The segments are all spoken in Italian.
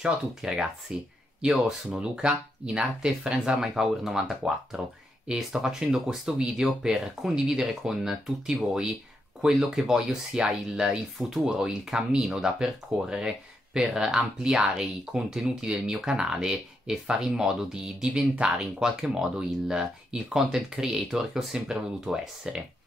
Ciao a tutti ragazzi, io sono Luca, in arte Friends Are My Power 94 e sto facendo questo video per condividere con tutti voi quello che voglio sia il, il futuro, il cammino da percorrere per ampliare i contenuti del mio canale e fare in modo di diventare in qualche modo il, il content creator che ho sempre voluto essere.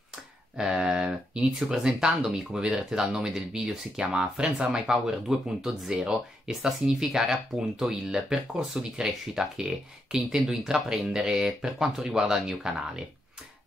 Uh, inizio presentandomi, come vedrete dal nome del video si chiama Friends Are My Power 2.0 e sta a significare appunto il percorso di crescita che, che intendo intraprendere per quanto riguarda il mio canale.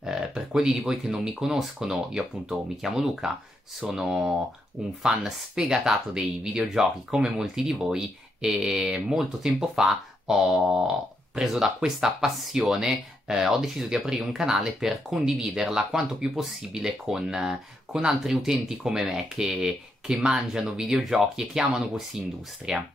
Uh, per quelli di voi che non mi conoscono, io appunto mi chiamo Luca, sono un fan sfegatato dei videogiochi come molti di voi e molto tempo fa ho preso da questa passione, eh, ho deciso di aprire un canale per condividerla quanto più possibile con, eh, con altri utenti come me che, che, mangiano videogiochi e che amano questa industria.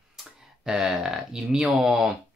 Eh, il mio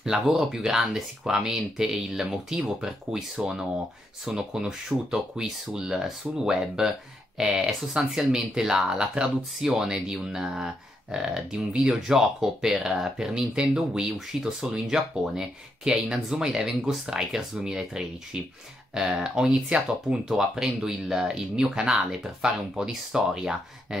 lavoro più grande sicuramente e il motivo per cui sono, sono conosciuto qui sul, sul web è, è sostanzialmente la, la, traduzione di un eh, di un videogioco per, per, Nintendo Wii uscito solo in Giappone che è Inazuma Eleven Ghost Strikers 2013. Eh, ho iniziato appunto aprendo il, il, mio canale per fare un po' di storia. Eh,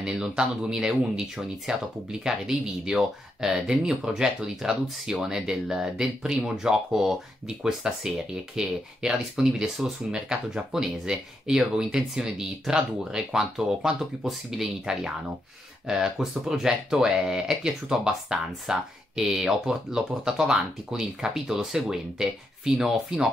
nel lontano 2011 ho iniziato a pubblicare dei video eh, del mio progetto di traduzione del, del, primo gioco di questa serie che era disponibile solo sul mercato giapponese e io avevo intenzione di tradurre quanto, quanto più possibile in italiano. Eh, questo progetto è, è, piaciuto abbastanza e por- l'ho portato avanti con il capitolo seguente fino, fino a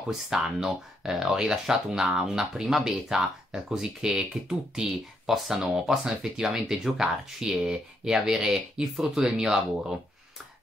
quest'anno. Eh, ho rilasciato una, una prima beta eh, così che, che tutti possano, possano, effettivamente giocarci e, e, avere il frutto del mio lavoro.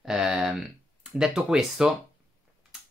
Ehm, detto questo,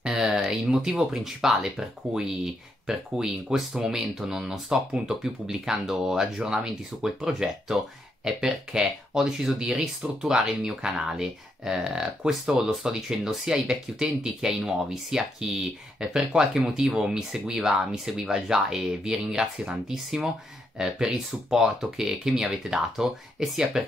eh, il motivo principale per cui, per cui in questo momento non, non, sto appunto più pubblicando aggiornamenti su quel progetto è perché ho deciso di ristrutturare il mio canale. Eh, questo lo sto dicendo sia ai vecchi utenti che ai nuovi, sia a chi eh, per qualche motivo mi seguiva, mi seguiva, già e vi ringrazio tantissimo eh, per il supporto che, che mi avete dato e sia per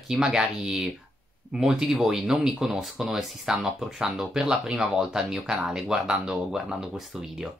chi magari molti di voi non mi conoscono e si stanno approcciando per la prima volta al mio canale guardando, guardando questo video.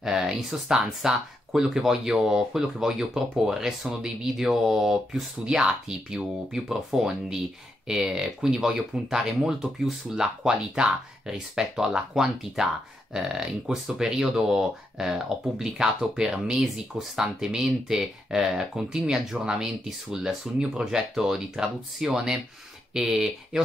Eh, in sostanza, quello che, voglio, quello che voglio proporre sono dei video più studiati, più, più profondi, e quindi voglio puntare molto più sulla qualità rispetto alla quantità. Eh, in questo periodo eh, ho pubblicato per mesi costantemente eh, continui aggiornamenti sul, sul, mio progetto di traduzione e, e, ho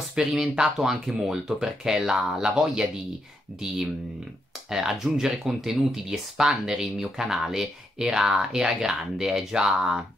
sperimentato anche molto perché la, la voglia di, di eh, aggiungere contenuti, di espandere il mio canale era, era grande, già,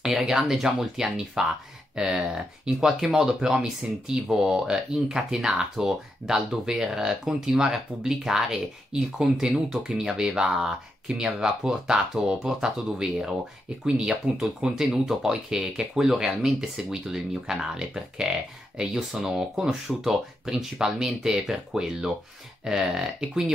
era grande già molti anni fa. Eh, in qualche modo però mi sentivo eh, incatenato dal dover continuare a pubblicare il contenuto che mi aveva, che mi aveva portato, portato dov'ero. E quindi appunto il contenuto poi che, che, è quello realmente seguito del mio canale perché eh, io sono conosciuto principalmente per quello. Eh, e quindi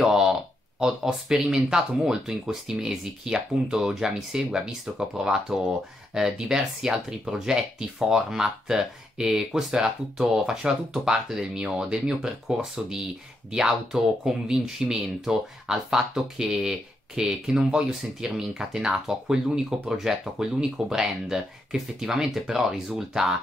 ho ho, ho, sperimentato molto in questi mesi, chi appunto già mi segue ha visto che ho provato eh, diversi altri progetti, format e questo era tutto, faceva tutto parte del mio, del mio percorso di, di autoconvincimento al fatto che che, che, non voglio sentirmi incatenato a quell'unico progetto, a quell'unico brand che effettivamente però risulta,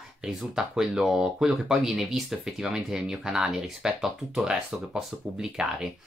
risulta quello, quello, che poi viene visto effettivamente nel mio canale rispetto a tutto il resto che posso pubblicare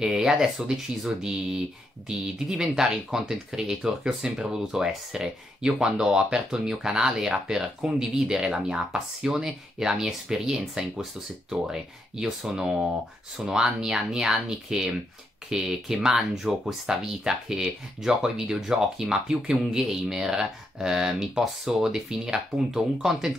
e adesso ho deciso di, di, di, diventare il content creator che ho sempre voluto essere. Io quando ho aperto il mio canale era per condividere la mia passione e la mia esperienza in questo settore. Io sono, sono anni e anni e anni che che, che, mangio questa vita, che gioco ai videogiochi, ma più che un gamer eh, mi posso definire appunto un content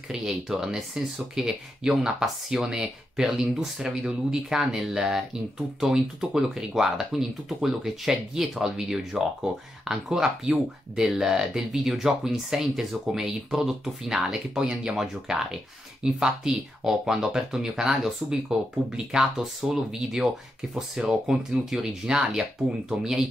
creator, nel senso che io ho una passione per l'industria videoludica nel, in, tutto, in, tutto, quello che riguarda, quindi in tutto quello che c'è dietro al videogioco, ancora più del, del videogioco in sé inteso come il prodotto finale che poi andiamo a giocare. Infatti, ho, quando ho aperto il mio canale, ho subito pubblicato solo video che fossero contenuti originali, appunto, miei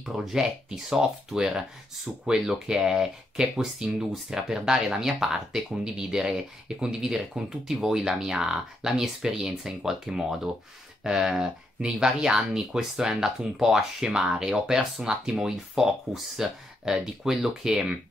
progetti, software su quello che è, che è questa industria per dare la mia parte e condividere, e condividere con tutti voi la mia, la mia esperienza in qualche modo. Eh, nei vari anni questo è andato un po' a scemare, ho perso un attimo il focus eh, di quello che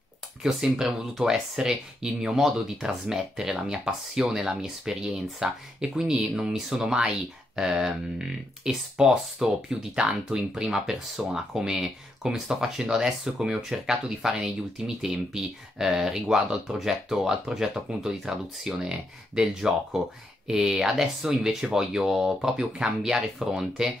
che ho sempre voluto essere il mio modo di trasmettere la mia passione, la mia esperienza e quindi non mi sono mai ehm, esposto più di tanto in prima persona come, come, sto facendo adesso e come ho cercato di fare negli ultimi tempi eh, riguardo al progetto, al progetto appunto di traduzione del gioco. E adesso invece voglio proprio cambiare fronte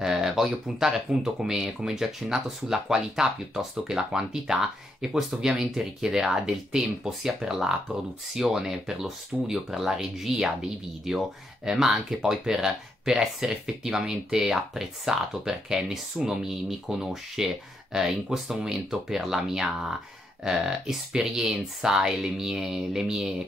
eh, voglio puntare appunto come, come, già accennato sulla qualità piuttosto che la quantità e questo ovviamente richiederà del tempo sia per la produzione, per lo studio, per la regia dei video, eh, ma anche poi per, per, essere effettivamente apprezzato perché nessuno mi, mi conosce eh, in questo momento per la mia eh, esperienza e le mie, le mie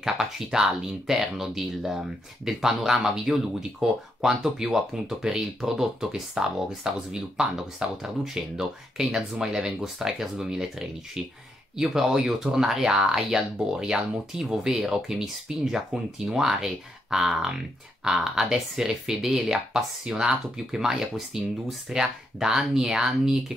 capacità all'interno del, del, panorama videoludico, quanto più appunto per il prodotto che stavo, che stavo sviluppando, che stavo traducendo, che è Inazuma Eleven Ghost Strikers 2013. Io però voglio tornare a, agli albori, al motivo vero che mi spinge a continuare a, a, ad essere fedele, appassionato più che mai a questa industria da anni e anni che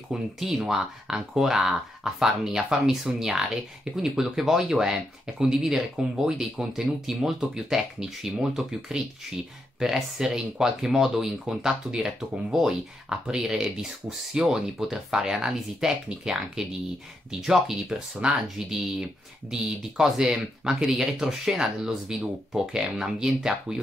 continua ancora a farmi, a farmi sognare. E quindi quello che voglio è, è condividere con voi dei contenuti molto più tecnici, molto più critici, per essere in qualche modo in contatto diretto con voi, aprire discussioni, poter fare analisi tecniche anche di, di giochi, di personaggi, di, di, di, cose, ma anche di retroscena dello sviluppo, che è un ambiente a cui io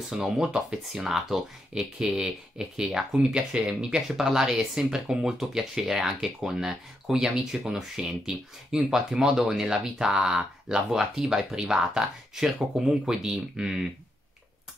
sono molto affezionato e, che, e che a cui mi piace, mi piace, parlare sempre con molto piacere anche con, con gli amici e conoscenti. Io in qualche modo nella vita lavorativa e privata cerco comunque di... Mh, mm,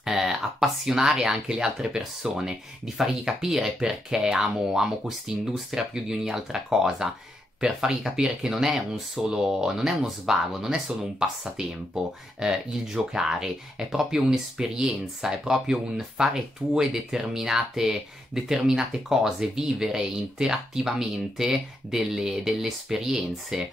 eh, appassionare anche le altre persone, di fargli capire perché amo, amo questa industria più di ogni altra cosa, per fargli capire che non è un solo, non è uno svago, non è solo un passatempo eh, il giocare, è proprio un'esperienza, è proprio un fare tue determinate, determinate cose, vivere interattivamente delle, delle esperienze.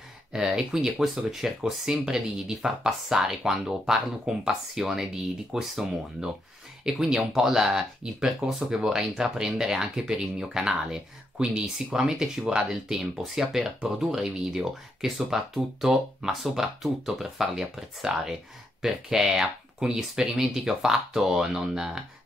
Eh, e quindi è questo che cerco sempre di, di, far passare quando parlo con passione di, di questo mondo. E quindi è un po' la, il percorso che vorrei intraprendere anche per il mio canale. Quindi sicuramente ci vorrà del tempo, sia per produrre i video, che soprattutto, ma soprattutto per farli apprezzare, perché con gli esperimenti che ho fatto non,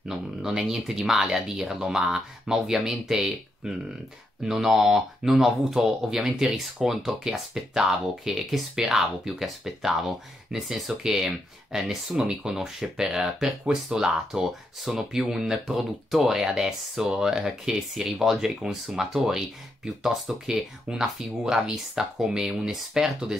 non, non è niente di male a dirlo, ma, ma ovviamente mh, non ho, non ho, avuto ovviamente il riscontro che aspettavo, che, che, speravo più che aspettavo, nel senso che eh, nessuno mi conosce per, per, questo lato, sono più un produttore adesso eh, che si rivolge ai consumatori, piuttosto che una figura vista come un esperto del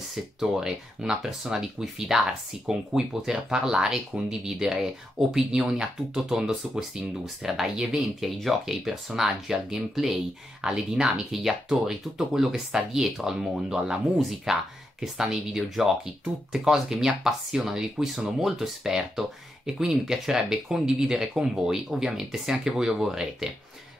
settore, una persona di cui fidarsi, con cui poter parlare e condividere opinioni a tutto tondo su questa industria, dagli eventi ai giochi, ai personaggi, al gameplay, alle dinamiche, gli attori, tutto quello che sta dietro al mondo, alla musica che sta nei videogiochi, tutte cose che mi appassionano e di cui sono molto esperto e quindi mi piacerebbe condividere con voi, ovviamente se anche voi lo vorrete.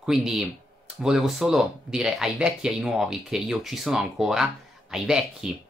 Quindi volevo solo dire ai vecchi e ai nuovi che io ci sono ancora, ai vecchi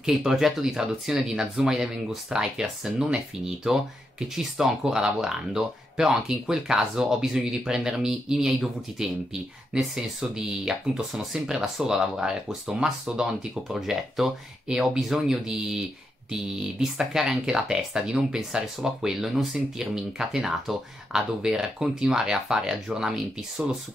che il progetto di traduzione di Nazuma Eleven Ghost Strikers non è finito, che ci sto ancora lavorando, però anche in quel caso ho bisogno di prendermi i miei dovuti tempi, nel senso di appunto sono sempre da solo a lavorare a questo mastodontico progetto e ho bisogno di, di, di, staccare anche la testa, di non pensare solo a quello e non sentirmi incatenato a dover continuare a fare aggiornamenti solo su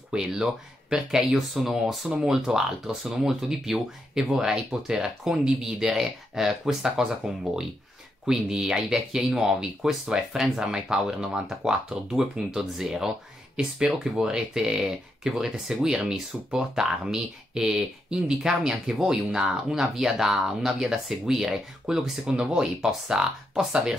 quello perché io sono, sono molto altro, sono molto di più e vorrei poter condividere eh, questa cosa con voi. Quindi ai vecchi e ai nuovi, questo è Friends Are My Power 94 2.0 e spero che vorrete, che vorrete, seguirmi, supportarmi e indicarmi anche voi una, una, via da, una, via da, seguire, quello che secondo voi possa, possa aver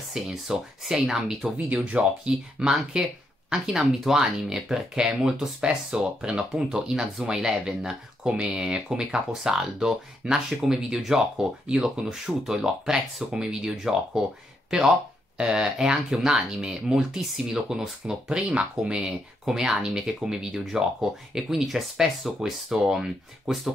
senso, sia in ambito videogiochi ma anche anche in ambito anime, perché molto spesso prendo appunto Inazuma Eleven come, come caposaldo, nasce come videogioco, io l'ho conosciuto e lo apprezzo come videogioco, però eh, è anche un anime, moltissimi lo conoscono prima come, come, anime che come videogioco. E quindi c'è spesso questo, questo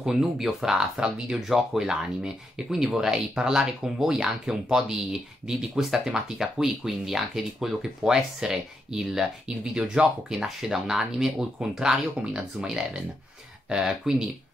connubio fra, fra, il videogioco e l'anime. E quindi vorrei parlare con voi anche un po' di, di, di questa tematica qui, quindi anche di quello che può essere il, il, videogioco che nasce da un anime o il contrario come in Azuma Eleven. Eh, quindi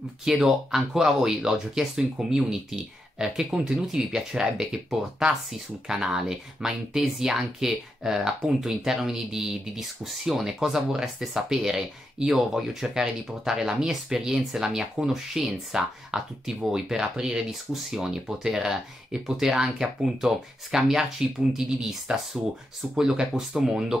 chiedo ancora a voi, l'ho già chiesto in community, eh, che contenuti vi piacerebbe che portassi sul canale, ma intesi anche eh, appunto in termini di, di, discussione, cosa vorreste sapere? Io voglio cercare di portare la mia esperienza e la mia conoscenza a tutti voi per aprire discussioni e poter, e poter anche appunto scambiarci i punti di vista su, su quello che è questo mondo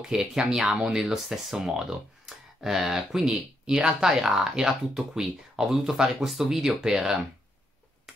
che chiamiamo nello stesso modo. Uh, quindi in realtà era, era tutto qui. Ho voluto fare questo video per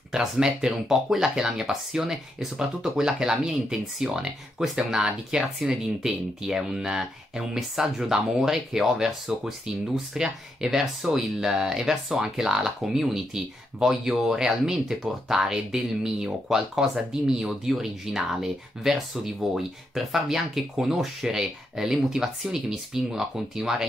trasmettere un po' quella che è la mia passione e soprattutto quella che è la mia intenzione. Questa è una dichiarazione di intenti, è un, è un messaggio d'amore che ho verso questa industria e verso, il, e verso anche la, la, community. Voglio realmente portare del mio, qualcosa di mio, di originale, verso di voi, per farvi anche conoscere eh, le motivazioni che mi spingono a continuare a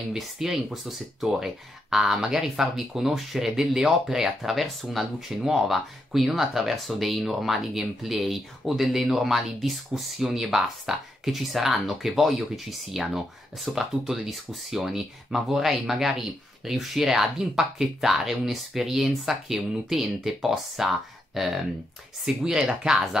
investire in questo settore, a magari farvi conoscere delle opere attraverso una luce nuova, quindi non attraverso dei normali gameplay o delle normali discussioni e basta, che ci saranno, che voglio che ci siano, soprattutto le discussioni, ma vorrei magari riuscire ad impacchettare un'esperienza che un utente possa ehm, seguire da casa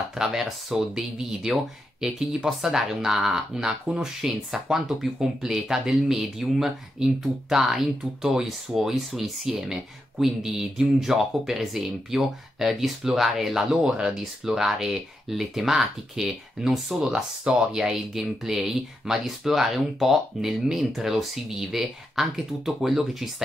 attraverso dei video e che gli possa dare una, una conoscenza quanto più completa del medium in, tutta, in tutto il suo, il suo insieme quindi di un gioco per esempio, eh, di esplorare la lore, di esplorare le tematiche, non solo la storia e il gameplay, ma di esplorare un po' nel mentre lo si vive anche tutto quello che ci sta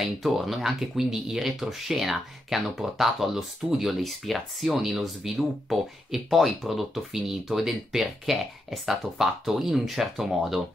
intorno e anche quindi i retroscena che hanno portato allo studio, le ispirazioni, lo sviluppo e poi il prodotto finito e del perché è stato fatto in un certo modo.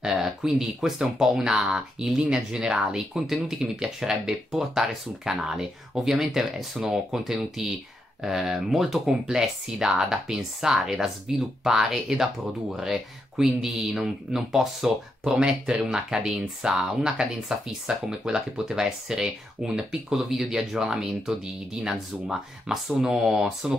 Uh, quindi questo è un po' una in linea generale i contenuti che mi piacerebbe portare sul canale. Ovviamente eh, sono contenuti uh, molto complessi da, da, pensare, da sviluppare e da produrre. Quindi non, non, posso promettere una cadenza, una cadenza fissa come quella che poteva essere un piccolo video di aggiornamento di, di Inazuma ma sono, sono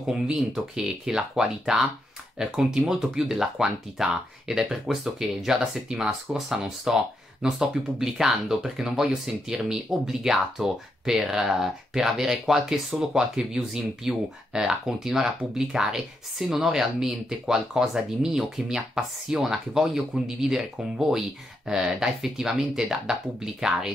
convinto che, che la qualità eh, conti molto più della quantità. Ed è per questo che già da settimana scorsa non sto, non sto più pubblicando perché non voglio sentirmi obbligato per, uh, per, avere qualche, solo qualche views in più uh, a continuare a pubblicare se non ho realmente qualcosa di mio che mi appassiona, che voglio condividere con voi uh, da effettivamente da, da, pubblicare,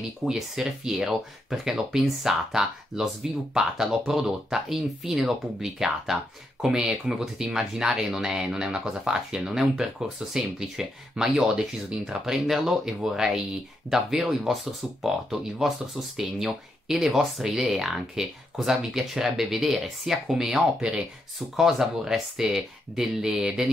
di cui essere fiero perché l'ho pensata, l'ho sviluppata, l'ho prodotta e infine l'ho pubblicata. Come, come potete immaginare non è, non è una cosa facile, non è un percorso semplice, ma io ho deciso di intraprenderlo e vorrei davvero il vostro supporto, il vostro sostegno e le vostre idee anche, cosa vi piacerebbe vedere, sia come opere, su cosa vorreste delle, delle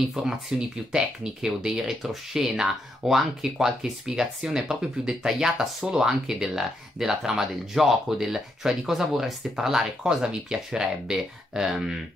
informazioni più tecniche o dei retroscena o anche qualche spiegazione proprio più dettagliata solo anche del, della trama del gioco, del, cioè di cosa vorreste parlare, cosa vi piacerebbe. Um,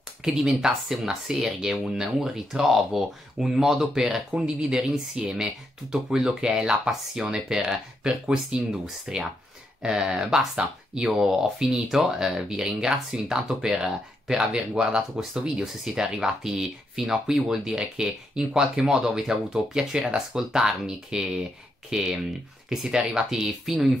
che diventasse una serie, un, un, ritrovo, un modo per condividere insieme tutto quello che è la passione per, per quest'industria. Eh, basta, io ho finito, eh, vi ringrazio intanto per, per, aver guardato questo video, se siete arrivati fino a qui vuol dire che in qualche modo avete avuto piacere ad ascoltarmi, che, che, che siete arrivati fino in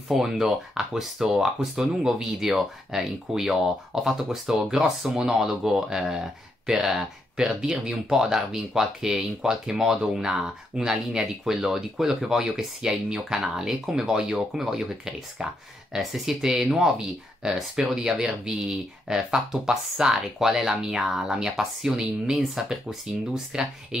fondo a questo, a questo lungo video eh, in cui ho, ho, fatto questo grosso monologo eh, per, per dirvi un po', darvi in qualche, in qualche modo una, una linea di quello, di quello, che voglio che sia il mio canale come voglio, come voglio che cresca. Eh, se siete nuovi, eh, spero di avervi eh, fatto passare qual è la mia, la mia passione immensa per questa industria e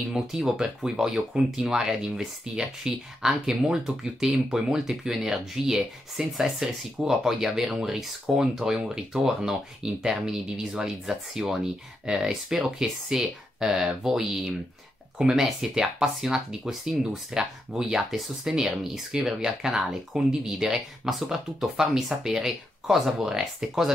il motivo per cui voglio continuare ad investirci anche molto più tempo e molte più energie senza essere sicuro poi di avere un riscontro e un ritorno in termini di visualizzazioni. Eh, e spero che se eh, voi come me siete appassionati di questa industria, vogliate sostenermi, iscrivervi al canale, condividere, ma soprattutto farmi sapere cosa vorreste, cosa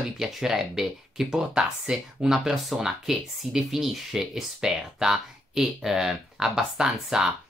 vi piacerebbe che portasse una persona che si definisce esperta e eh, abbastanza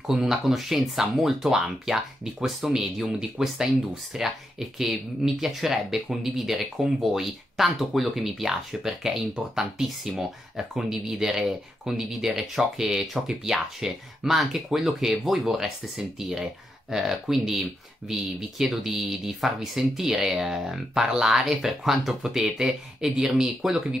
con una conoscenza molto ampia di questo medium, di questa industria e che mi piacerebbe condividere con voi tanto quello che mi piace perché è importantissimo eh, condividere, condividere ciò, che, ciò che piace, ma anche quello che voi vorreste sentire. Uh, quindi vi, vi, chiedo di, di farvi sentire, uh, parlare per quanto potete e dirmi quello che vi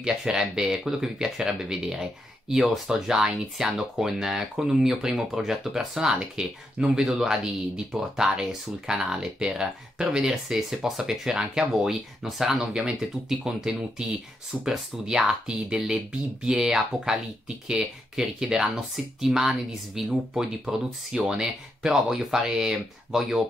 piacerebbe, quello che vi piacerebbe vedere. Io sto già iniziando con, con, un mio primo progetto personale che non vedo l'ora di, di portare sul canale per, per vedere se, se, possa piacere anche a voi. Non saranno ovviamente tutti contenuti super studiati, delle bibbie apocalittiche che richiederanno settimane di sviluppo e di produzione, però voglio, fare, voglio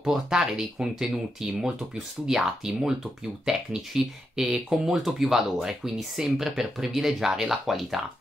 portare dei contenuti molto più studiati, molto più tecnici e con molto più valore, quindi sempre per privilegiare la qualità.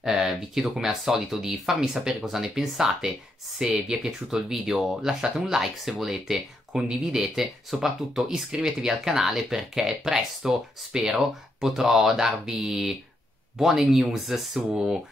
Eh, vi chiedo come al solito di farmi sapere cosa ne pensate, se vi è piaciuto il video lasciate un like, se volete condividete, soprattutto iscrivetevi al canale perché presto, spero, potrò darvi buone news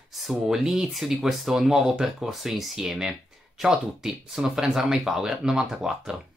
sull'inizio su di questo nuovo percorso insieme. Ciao a tutti, sono Friends Are My Power 94.